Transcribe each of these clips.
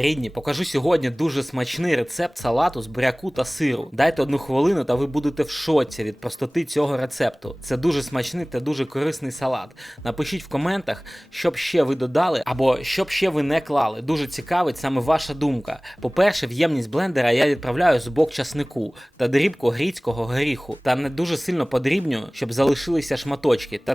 Рідні, покажу сьогодні дуже смачний рецепт салату з буряку та сиру. Дайте одну хвилину, та ви будете в шоці від простоти цього рецепту. Це дуже смачний та дуже корисний салат. Напишіть в коментах, що б ще ви додали, або що б ще ви не клали. Дуже цікавить саме ваша думка. По-перше, в ємність блендера я відправляю зубок часнику та дрібку гріцького горіху. Та не дуже сильно подрібню, щоб залишилися шматочки та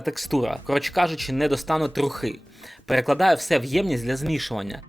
текстура. Коротше кажучи, не достану трухи. Перекладаю все в ємність для змішування.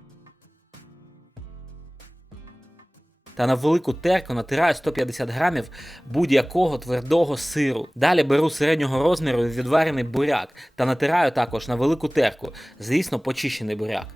Та на велику терку натираю 150 грамів будь-якого твердого сиру. Далі беру середнього розміру відварений буряк та натираю також на велику терку, звісно, почищений буряк.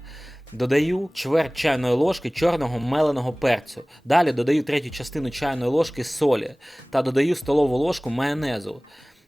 Додаю чверть чайної ложки чорного меленого перцю. Далі додаю третю частину чайної ложки солі та додаю столову ложку майонезу.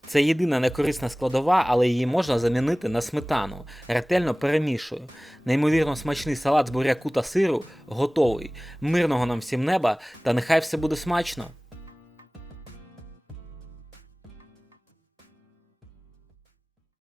Це єдина некорисна складова, але її можна замінити на сметану. Ретельно перемішую. Неймовірно смачний салат з буряку та сиру готовий. Мирного нам всім неба та нехай все буде смачно!